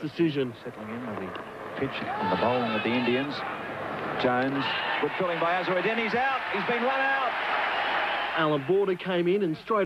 decision. Settling in with the pitch and the bowling of the Indians. Jones, good filling by Azharuddin. He's out. He's been run out. Alan Border came in and straight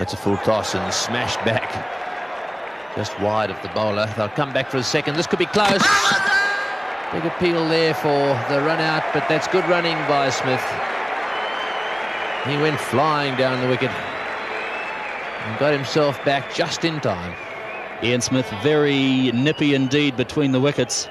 That's a full toss and smashed back. Just wide of the bowler. They'll come back for a second. This could be close. Big appeal there for the run out, but that's good running by Smith. He went flying down the wicket and got himself back just in time. Ian Smith very nippy indeed between the wickets.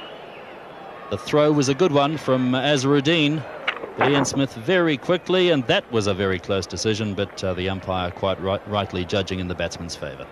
The throw was a good one from Azharuddin. But Ian Smith very quickly, and that was a very close decision, but uh, the umpire quite right, rightly judging in the batsman's favour.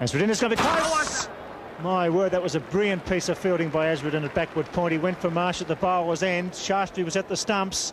Azharuddin is going to be close. My word, that was a brilliant piece of fielding by Azharuddin at backward point. He went for Marsh at the bowler's end. Shastri was at the stumps.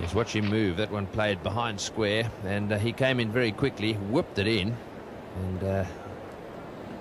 Just watch him move. That one played behind square, and uh, he came in very quickly, whipped it in, and uh,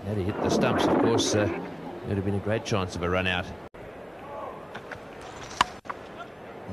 had he hit the stumps, of course, uh, it would have been a great chance of a run out.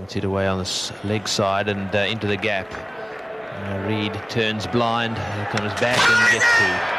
It's hit away on the leg side and uh, into the gap. Uh, Reid turns blind, comes back and gets two.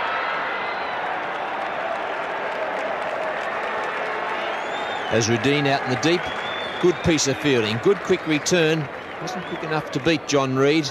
Azharuddin out in the deep. Good piece of fielding, good quick return. Wasn't quick enough to beat John Reid.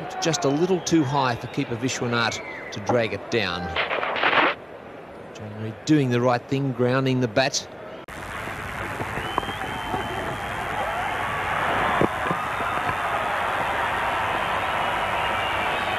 It's just a little too high for keeper Vishwanath to drag it down. Reid doing the right thing, grounding the bat.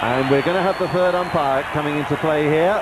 And we're going to have the third umpire coming into play here.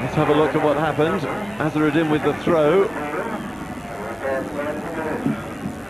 Let's have a look at what happened. Azharuddin with the throw.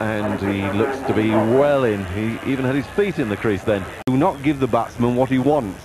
And he looks to be well in. He even had his feet in the crease then. Do not give the batsman what he wants.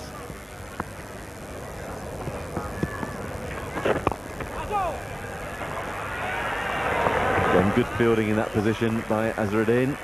Again, good fielding in that position by Azharuddin.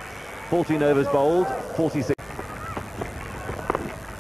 14 overs bowled, 46.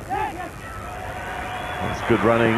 That's good running.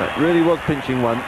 That really was pinching one.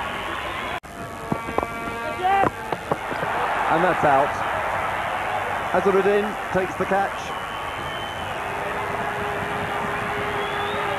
And that's out. Azharuddin takes the catch.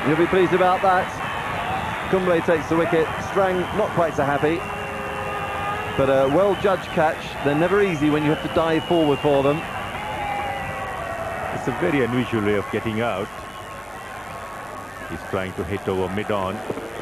You'll be pleased about that. Kumble takes the wicket. Strang not quite so happy. But a well-judged catch. They're never easy when you have to dive forward for them. It's a very unusual way of getting out. He's trying to hit over mid-on.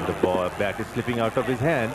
The ball bat is slipping out of his hand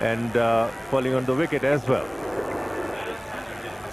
and uh, falling on the wicket as well.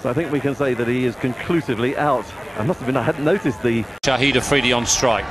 So I think we can say that he is conclusively out. I must have been, I hadn't noticed the... Shahid Afridi on strike.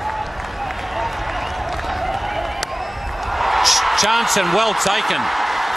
Chance and well taken.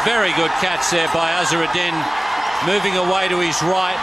Very good catch there by Azharuddin, moving away to his right.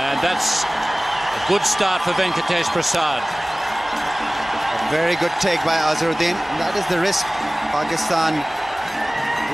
And that's a good start for Venkatesh Prasad. A very good take by Azharuddin. That is the risk Pakistan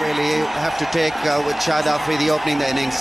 really have to take uh, with Shahid the opening the innings.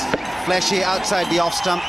Fleshy outside the off stump,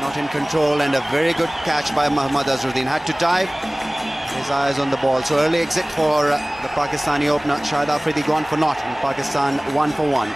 not in control, and a very good catch by Mohammad Azharuddin. Had to dive, his eyes on the ball. So early exit for uh, the Pakistani opener. Shahid Afridi gone for naught, and Pakistan one for one.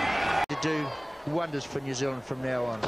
To do wonders for New Zealand from now on.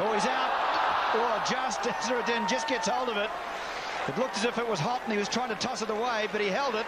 Oh, he's out. Oh, just Azharuddin just gets hold of it. It looked as if it was hot and he was trying to toss it away, but he held it.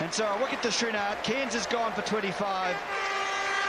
And so a wicket to Srinath. Cairns has gone for 25.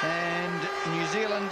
And New Zealand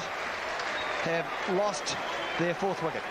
have lost their fourth wicket.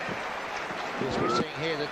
Yes, we're seeing here that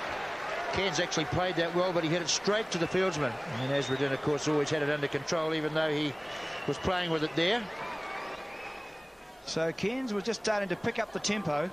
Cairns actually played that well, but he hit it straight to the fieldsman. And Azharuddin, of course, always had it under control, even though he was playing with it there. So Cairns was just starting to pick up the tempo.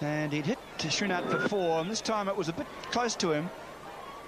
And he'd hit Srinath for four, and this time it was a bit close to him.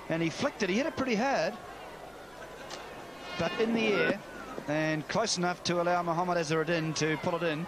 And he flicked it. He hit it pretty hard. But in the air, and close enough to allow Mohammad Azharuddin to pull it in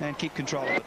and keep control of it.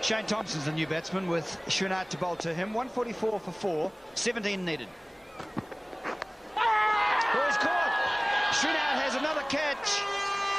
Shane Thomson's the new batsman with Srinath to bowl to him. 144 for four, 17 needed. Caught. Srinath has another catch.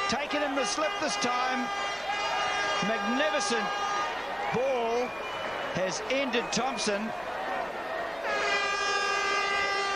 Taken in the slip this time. Magnificent ball has ended Thomson.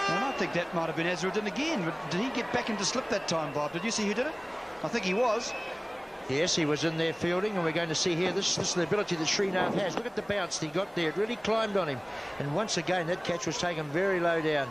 And I think that might have been Ezra Azharuddin again. But did he get back into slip that time, Bob? Did you see who did it? I think he was. Yes, he was in there fielding, and we're going to see here, this, this is the ability that Srinath has. Look at the bounce he got there. It really climbed on him. And once again, that catch was taken very low down.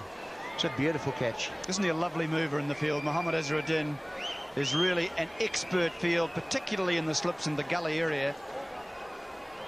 It's a beautiful catch. Isn't he a lovely mover in the field? Mohammad Azharuddin is really an expert field, particularly in the slips in the gully area.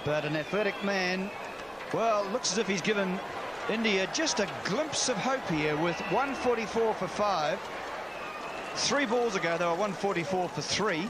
But an athletic man, well, looks as if he's given India just a glimpse of hope here with 144 for five. Three balls ago, they were 144 for three.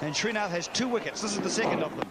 And Srinath has two wickets. This is the second of them.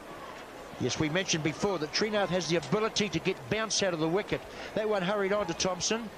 Yes, we mentioned before that Srinath has the ability to get bounced out of the wicket. That one hurried on to Thomson.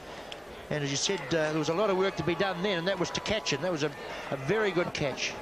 And as you said, uh, there was a lot of work to be done then, and that was to catch it. That was a, a very good catch.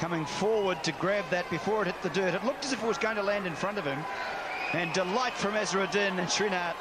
Coming forward to grab that before it hit the dirt. It looked as if it was going to land in front of him. And delight from Azharuddin and Srinath.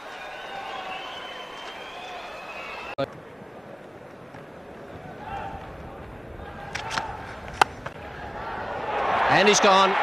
And he's gone.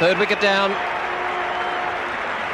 Third wicket down.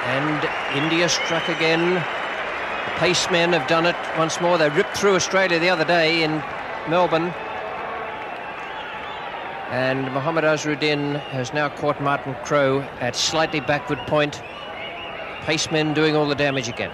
And India struck again. The pacemen have done it once more. They ripped through Australia the other day in Melbourne. And Mohammad Azharuddin has now caught Martin Crowe at slightly backward point. Pacemen doing all the damage again.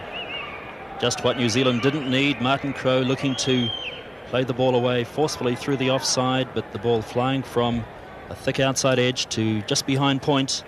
Just what New Zealand didn't need. Martin Crowe looking to play the ball away forcefully through the offside, but the ball flying from a thick outside edge to just behind point.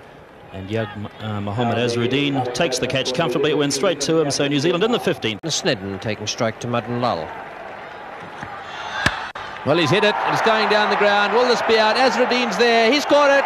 And Yag uh, Azharuddin takes the catch comfortably. It went straight to him. So New Zealand in the 15th. Snedden taking strike to Madan Lal. Well, he's hit it. It's going down the ground. Will this be out? Azharuddin's there. He's caught it.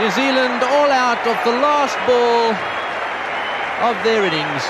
New Zealand all out of the last ball of their innings.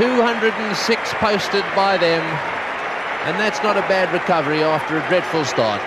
206 posted by them. And that's not a bad recovery after a dreadful start.